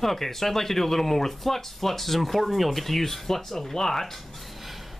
Okay, so I'd like to do a little more with flux. Flux is important. You'll get to use flux a lot.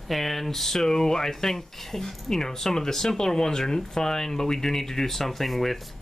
And so I think, you know, some of the simpler ones are fine, but we do need to do something with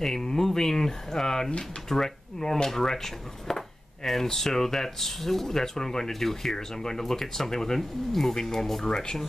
a moving uh, direct normal direction. And so that's that's what I'm going to do here is I'm going to look at something with a moving normal direction.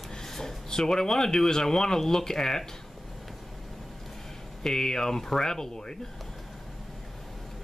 So what I want to do is I want to look at a um, paraboloid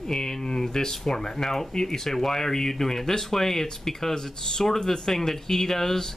in this format. Now, you, say, why are you doing it this way? It's because it's sort of the thing that he does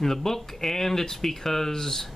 in the book, and it's because,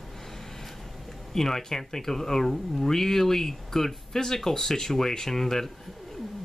you know, I can't think of a really good physical situation that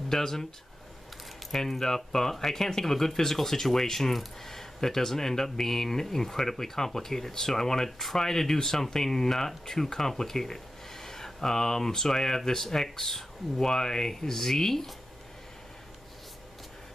doesn't end up, uh, I can't think of a good physical situation that doesn't end up being incredibly complicated. So I want to try to do something not too complicated. Um, so I have this x, y, z.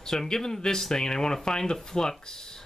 So I'm given this thing and I want to find the flux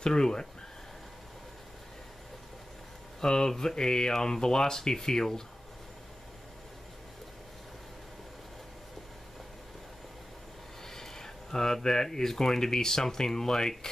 through it of a um, velocity field uh, that is going to be something like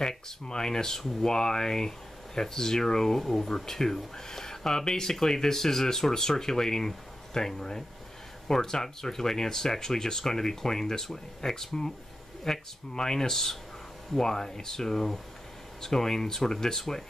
x minus y f0 over 2. Uh, basically, this is a sort of circulating thing, right? Or it's not circulating, it's actually just going to be pointing this way. X, x minus y, so it's going sort of this way.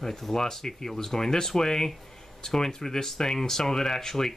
Right, the velocity field is going this way. It's going through this thing. Some of it actually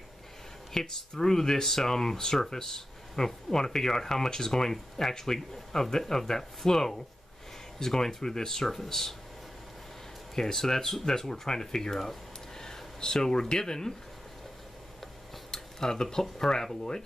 hits through this um, surface. I want to figure out how much is going actually of, the, of that flow is going through this surface. Okay, so that's that's what we're trying to figure out. So we're given uh, the paraboloid.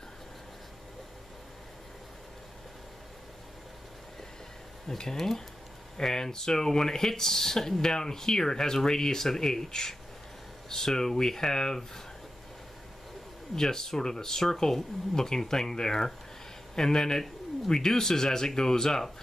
Okay, and so when it hits down here, it has a radius of h. So we have just sort of a circle looking thing there, and then it reduces as it goes up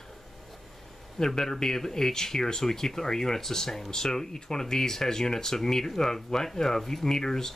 there better be a h here so we keep our units the same. So each one of these has units of, meter, of, of meters,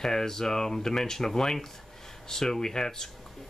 has um, dimension of length. So we have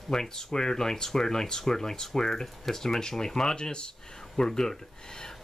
length squared, length squared, length squared, length squared. That's dimensionally homogeneous. We're good.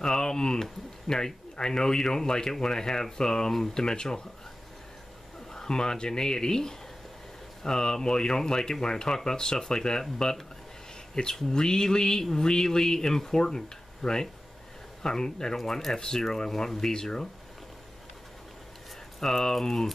Um, now, I know you don't like it when I have um, dimensional homogeneity. Um, well, you don't like it when I talk about stuff like that, but it's really, really important right? I'm, I don't want F0, I want V0. Um,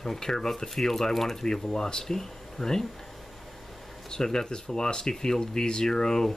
I don't care about the field, I want it to be a velocity, right? So I've got this velocity field V0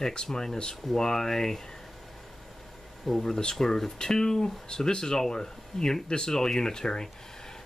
x minus y over the square root of 2. So this is all a this is all unitary.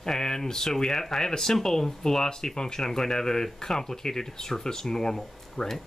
And so we have I have a simple velocity function. I'm going to have a complicated surface normal, right?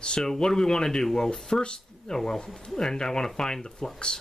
So what do we want to do? Well, first, oh well, and I want to find the flux.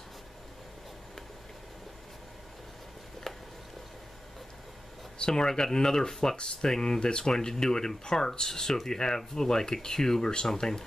Somewhere I've got another flux thing that's going to do it in parts, so if you have like a cube or something,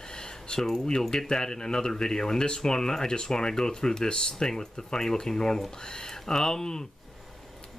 so you'll get that in another video. In this one, I just want to go through this thing with the funny looking normal. Um,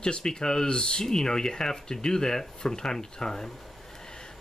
just because, you know, you have to do that from time to time.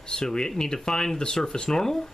So we need to find the surface normal.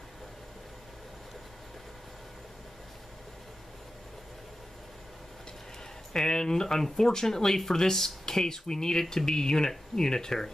And unfortunately for this case, we need it to be unit unitary,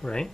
right?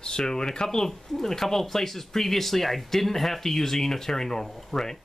So in a couple of in a couple of places previously, I didn't have to use a unitary normal, right?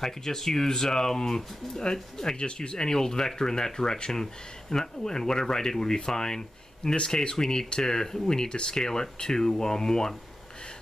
I could just use um, I, I could just use any old vector in that direction, and, and whatever I did would be fine. In this case, we need to we need to scale it to um, one,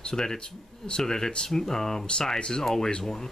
so that it's so that its um, size is always one.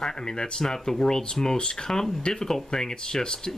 I mean, that's not the world's most difficult thing. It's just,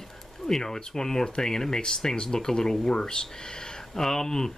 you know, it's one more thing, and it makes things look a little worse. Um,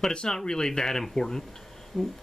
but it's not really that important.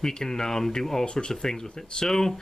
We can um, do all sorts of things with it. So,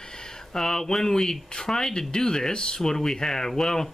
uh, when we try to do this, what do we have? Well,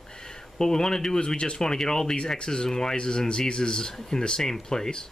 what we want to do is we just want to get all these x's and y's and z's in the same place.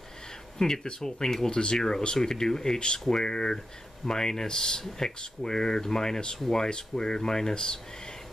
We can get this whole thing equal to zero. So we could do h squared minus x squared minus y squared minus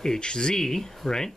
hz, right?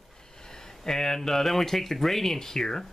And uh, then we take the gradient here,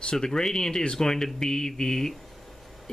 So the gradient is going to be the,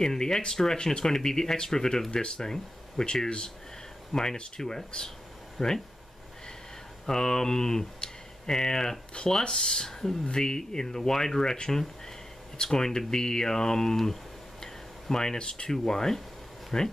in the x direction, it's going to be the x derivative of this thing, which is minus 2x, right? Um, and plus the, in the y direction, it's going to be um, minus 2y, right?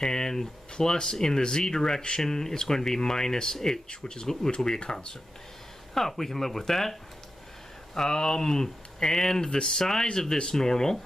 And plus in the z direction, it's going to be minus h, which is which will be a constant. Oh, we can live with that. Um, and the size of this normal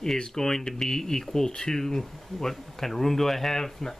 is going to be equal to what kind of room do I have? Not,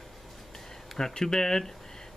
not too bad.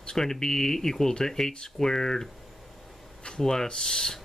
It's going to be equal to 8 squared plus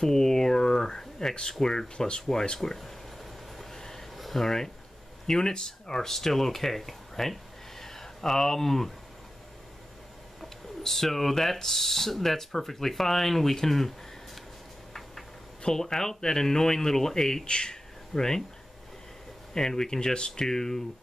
4x squared plus y squared. All right. Units are still okay, right? Um, so that's that's perfectly fine. We can pull out that annoying little h, right? And we can just do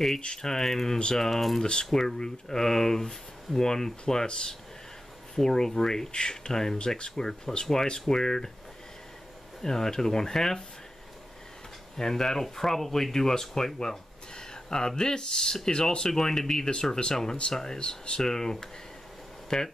h times um, the square root of 1 plus 4 over h times x squared plus y squared uh, to the 1 half. And that'll probably do us quite well. Uh, this is also going to be the surface element size. So that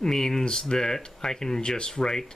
means that I can just write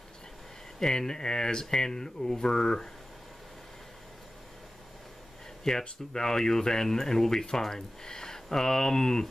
n as n over the absolute value of n and we'll be fine. Um,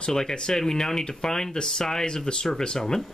so like I said, we now need to find the size of the surface element.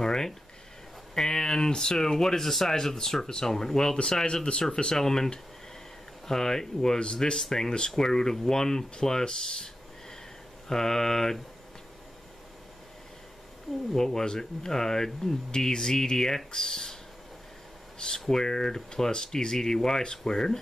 All right. And so what is the size of the surface element? Well, the size of the surface element uh, was this thing, the square root of 1 plus, uh, what was it, uh, dz dx squared plus dz dy squared.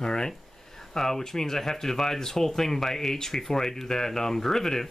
All right, uh, which means I have to divide this whole thing by h before I do that um, derivative.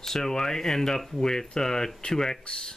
So I end up with uh, 2x,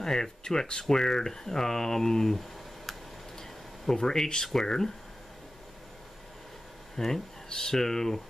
I have 2x squared um, over h squared. Right, so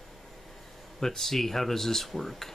let's see, how does this work?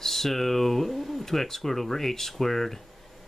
So 2x squared over h squared,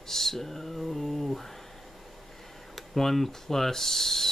so 1 plus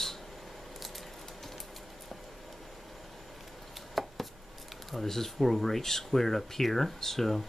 Oh, this is 4 over h squared up here, so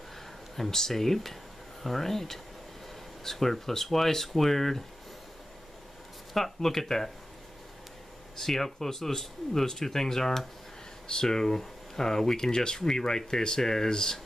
I'm saved. Alright. Squared plus y squared. Ah, look at that. See how close those, those two things are? So uh, we can just rewrite this as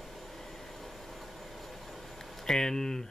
n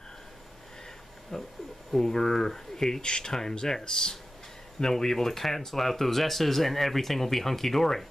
over h times s. And then we'll be able to cancel out those s's and everything will be hunky-dory.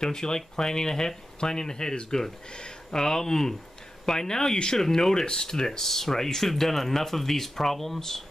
Don't you like planning ahead? Planning ahead is good. Um, by now you should have noticed this, right? You should have done enough of these problems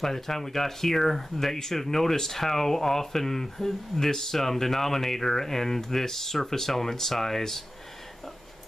by the time we got here that you should have noticed how often this um, denominator and this surface element size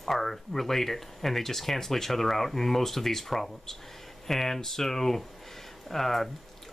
are related and they just cancel each other out in most of these problems. And so, uh,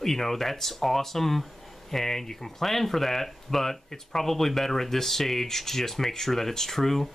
you know, that's awesome and you can plan for that, but it's probably better at this stage to just make sure that it's true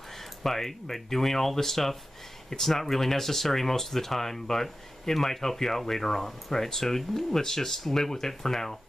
by, by doing all this stuff. It's not really necessary most of the time, but it might help you out later on, right? So let's just live with it for now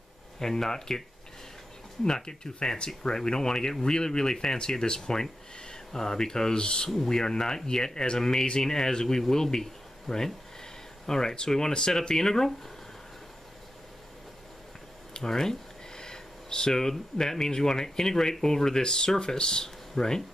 and not get not get too fancy, right? We don't want to get really, really fancy at this point uh, because we are not yet as amazing as we will be, right? All right, so we want to set up the integral. All right. So that means we want to integrate over this surface, right?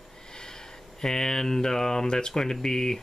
And um, that's going to be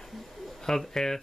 of f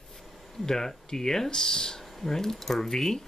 dot ds, right? Or v.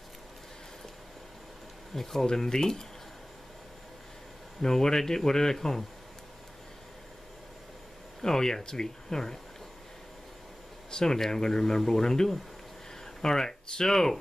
I called him v. No, what I did? What did I call him? Oh yeah, it's v. All right. Someday I'm going to remember what I'm doing. All right, so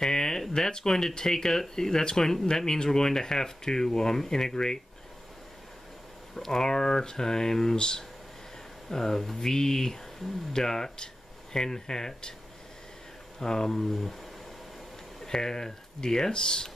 and that's going to take a that's going that means we're going to have to um, integrate r times uh, v dot n hat um, uh, ds.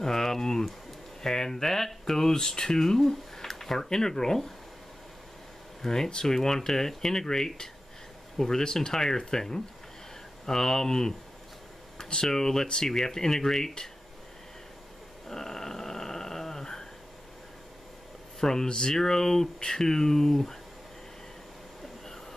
Um, and that goes to our integral. Right, so we want to integrate over this entire thing. Um, so let's see, we have to integrate uh, from 0 to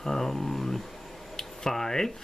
um, 5.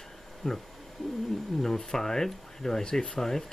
No, no, 5. Why do I say 5?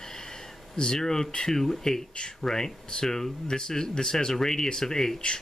0 to h, right? So this is this has a radius of h.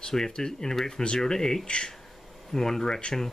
So we have to integrate from 0 to h in one direction,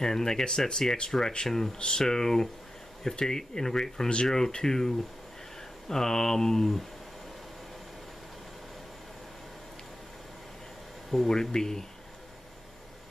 and I guess that's the x direction. So have to integrate from 0 to um, what would it be?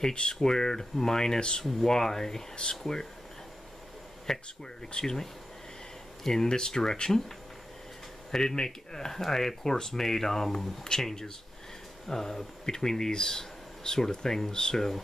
h squared minus y squared, x squared, excuse me, in this direction. I did make, uh, I of course made um, changes uh, between these sort of things, so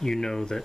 you know that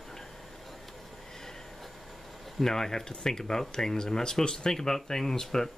now I have to think about things. I'm not supposed to think about things, but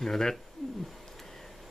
you know that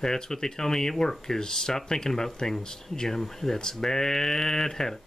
that's what they tell me at work is stop thinking about things, Jim. That's a bad habit.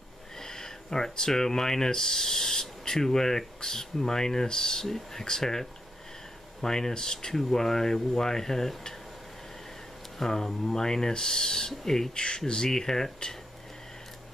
All right, so minus 2x minus x hat minus 2y y hat um, minus h z hat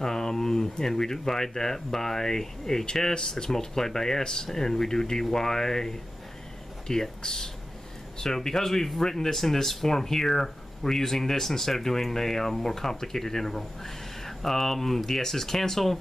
um, and we divide that by hs that's multiplied by s and we do dy dx so because we've written this in this form here we're using this instead of doing a um, more complicated integral um, the s's cancel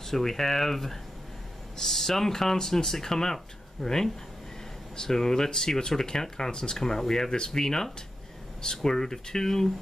so we have some constants that come out right so let's see what sort of constants come out. We have this v naught, square root of 2,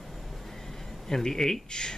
and the h.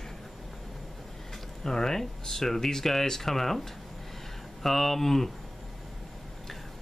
Alright, so these guys come out. Um,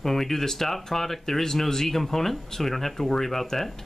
when we do this dot product, there is no z component, so we don't have to worry about that.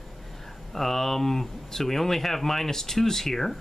Um, so we only have minus 2's here,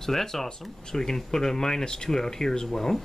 so that's awesome. So we can put a minus 2 out here as well.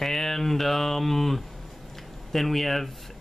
And um, then we have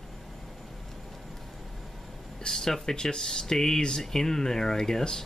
stuff that just stays in there, I guess.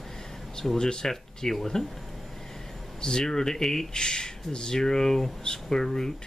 So we'll just have to deal with it. 0 to h, 0 square root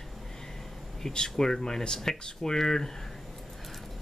h squared minus x squared.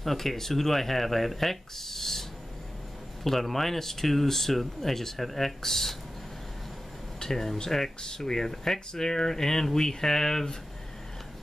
Okay, so who do I have? I have x, pulled out a minus 2, so I just have x times x. So we have x there, and we have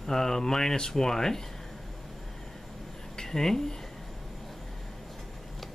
uh, minus y. Okay.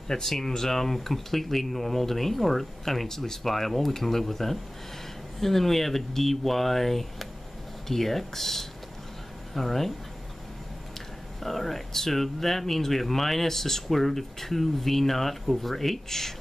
That seems um, completely normal to me, or I mean, it's at least viable. We can live with that. And then we have a dy dx. All right. All right, so that means we have minus the square root of 2 v naught over h.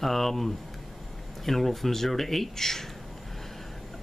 Um, integral from 0 to h.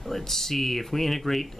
Let's see, if we integrate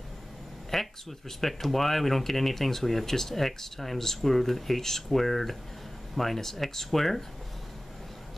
x with respect to y, we don't get anything, so we have just x times the square root of h squared minus x squared.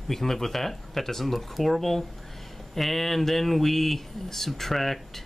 We can live with that. That doesn't look horrible. And then we subtract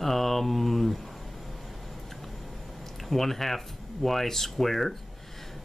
um, 1 half y squared.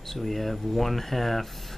So we have 1 half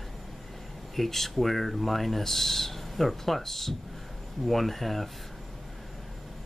h squared minus, or plus 1 half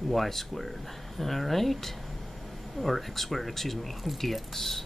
y squared. All right. Or x squared, excuse me, dx.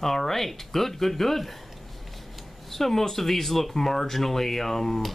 All right, good, good, good. So most of these look marginally um,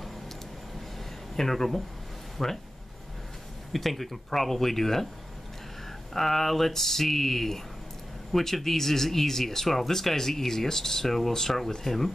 integrable, right? We think we can probably do that. Uh, let's see. Which of these is easiest? Well, this guy's the easiest, so we'll start with him.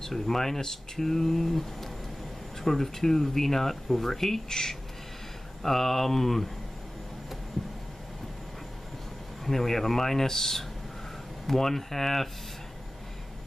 So we have minus 2 square root of 2 v naught over h. Um, and then we have a minus 1 half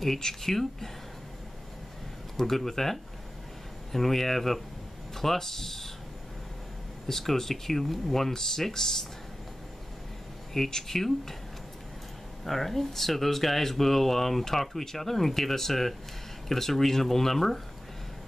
h cubed. We're good with that. And we have a plus, this goes to cube 1 sixth h cubed. Alright, so those guys will um, talk to each other and give us a give us a reasonable number.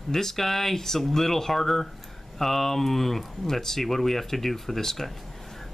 This guy, he's a little harder. Um, let's see, what do we have to do for this guy?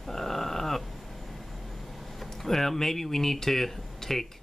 Uh, well, maybe we need to take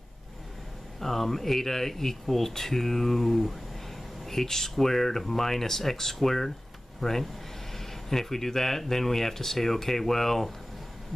um, eta equal to h squared minus x squared, right? And if we do that, then we have to say, okay, well,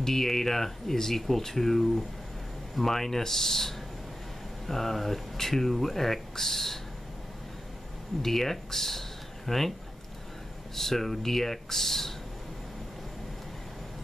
d eta is equal to minus uh, 2x dx, right? So dx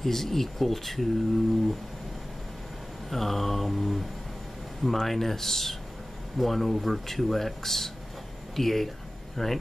is equal to um, minus 1 over 2x d right?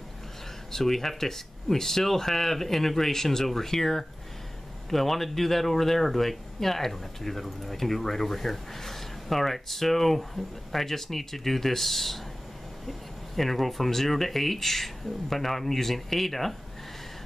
So we have to, we still have integrations over here. Do I want to do that over there or do I, yeah, I don't have to do that over there. I can do it right over here. All right, so I just need to do this integral from 0 to h, but now I'm using eta.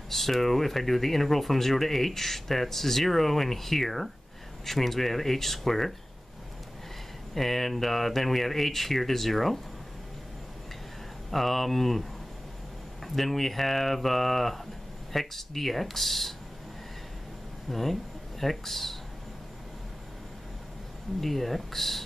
So if I do the integral from 0 to h, that's 0 in here, which means we have h squared. And uh, then we have h here to 0. Um, then we have uh, x dx, right? x dx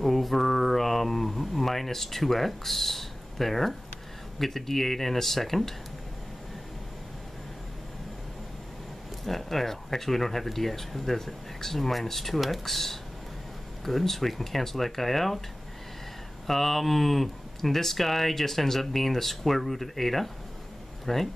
over um, minus 2x there. We'll get the d eta in a second. Uh, oh, actually, we don't have the dx. The x is minus 2x. Good, so we can cancel that guy out. Um, and this guy just ends up being the square root of eta, right?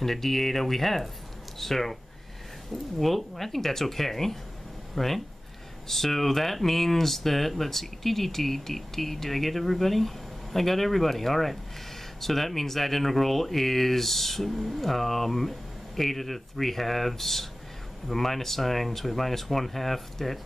And the d eta we have. So, well, I think that's okay, right? So that means that, let's see, d, d, d, d, d, did I get everybody? I got everybody, all right. So that means that integral is um, eta to the 3 halves. with a minus sign, so we have minus 1 half, that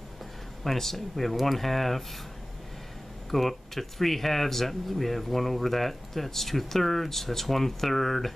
minus, we have 1 half, go up to 3 halves, we have 1 over that, that's 2 thirds, that's 1 third.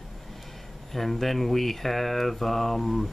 And then we have um,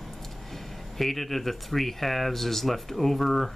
eta of the 3 halves is left over,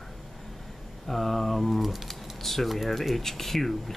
um, so we have h cubed.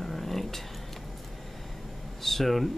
All right. So,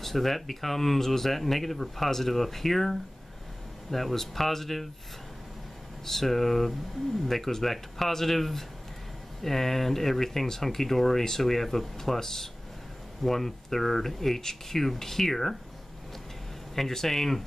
so that becomes, was that negative or positive up here? That was positive. So that goes back to positive, and everything's hunky-dory, so we have a plus one third h cubed here. And you're saying,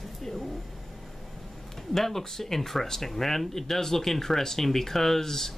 that looks interesting. And it does look interesting because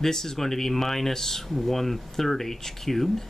this is going to be minus one third h cubed,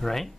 right?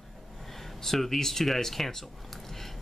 So these two guys cancel.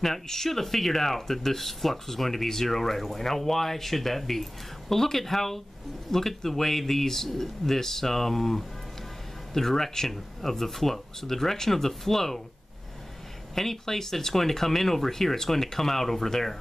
Now, you should have figured out that this flux was going to be zero right away. Now, why should that be? Well, look at how, look at the way these, this, um, the direction of the flow. So the direction of the flow, any place that it's going to come in over here, it's going to come out over there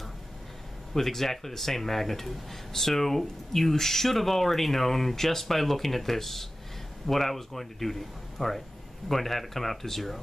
with exactly the same magnitude. So you should have already known just by looking at this what I was going to do to you. All right, going to have it come out to zero.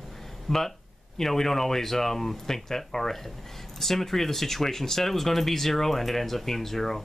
But you know, we don't always um, think that far ahead. The symmetry of the situation said it was going to be zero, and it ends up being zero,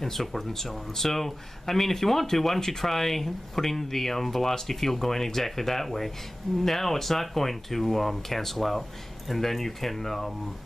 and so forth and so on. So, I mean, if you want to, why don't you try putting the um, velocity field going exactly that way? Now it's not going to um, cancel out, and then you can um,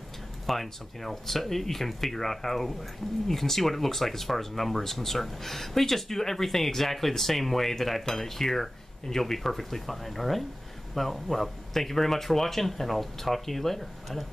find something else. You can figure out how, you can see what it looks like as far as a number is concerned. But you just do everything exactly the same way that I've done it here, and you'll be perfectly fine, all right? Well, well, thank you very much for watching, and I'll talk to you later. Bye now.